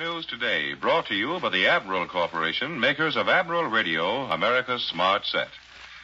News Today, brought to you by the Admiral Corporation, makers of Admiral Radio, America's smart set.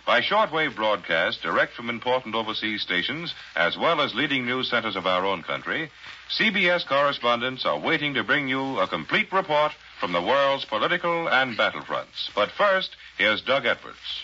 By shortwave broadcast direct from important overseas stations, as well as leading news centers of our own country, CBS correspondents are waiting to bring you a complete report from the world's political and battlefronts. But first, here's Doug Edwards.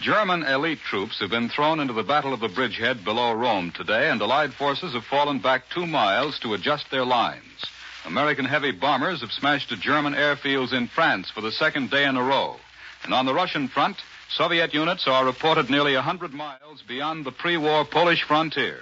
German elite troops have been thrown into the Battle of the Bridgehead below Rome today, and Allied forces have fallen back two miles to adjust their lines. American heavy bombers have smashed German airfields in France for the second day in a row. And on the Russian front, Soviet units are reported nearly 100 miles beyond the pre-war Polish frontier.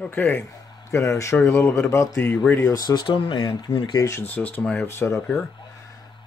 Okay, going to show you a little bit about the radio system and communication system I have set up here.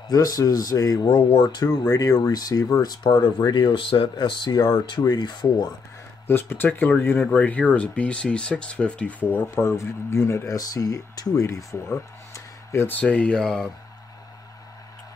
This is a World War II radio receiver. It's part of radio set SCR 284. This particular unit right here is a BC654, part of unit SC284. It's a uh,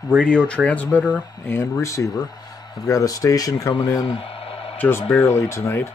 radio transmitter and receiver. I've got a station coming in just barely tonight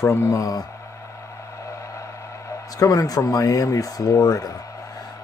from, uh, it's coming in from Miami, Florida.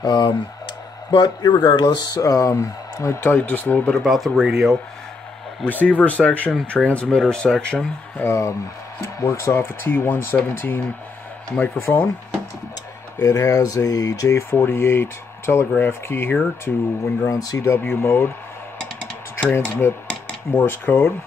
Um, but irregardless, um, let me tell you just a little bit about the radio. Receiver section, transmitter section. Um, works off a T117 microphone. It has a J48 telegraph key here to when you're on CW mode to transmit Morse code.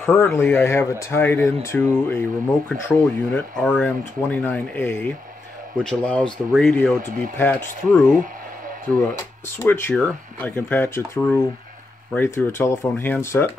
Currently I have it tied into a remote control unit RM29A which allows the radio to be patched through through a switch here. I can patch it through right through a telephone handset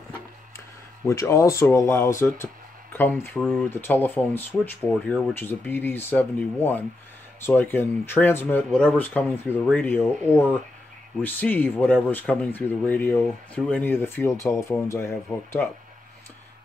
which also allows it to come through the telephone switchboard here, which is a BD71, so I can transmit whatever's coming through the radio or receive whatever's coming through the radio through any of the field telephones I have hooked up.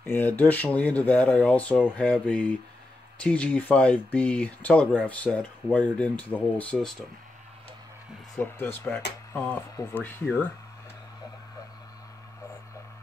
And additionally into that, I also have a TG5B telegraph set wired into the whole system. flip this back off over here.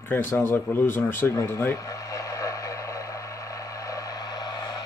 Kind of sounds like we're losing our signal tonight.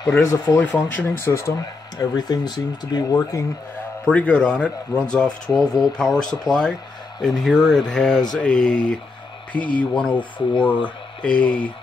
But it is a fully functioning system. Everything seems to be working pretty good on it. Runs off 12 volt power supply. In here it has a PE104A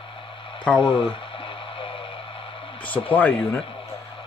power supply unit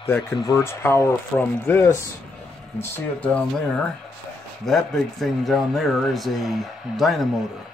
that converts power from this, you can see it down there, that big thing down there is a dynamotor.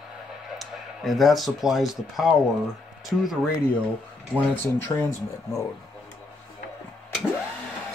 And that supplies the power to the radio when it's in transmit mode.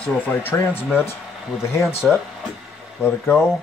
So if I transmit with the handset, let it go,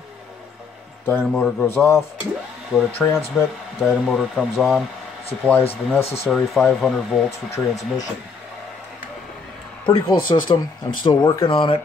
dynamotor goes off, go to transmit, dynamotor comes on, supplies the necessary 500 volts for transmission. Pretty cool system. I'm still working on it.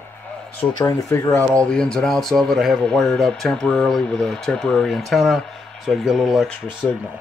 Still trying to figure out all the ins and outs of it. I have it wired up temporarily with a temporary antenna so I can get a little extra signal.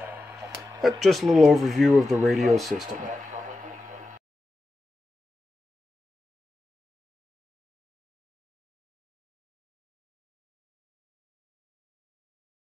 That's just a little overview of the radio system.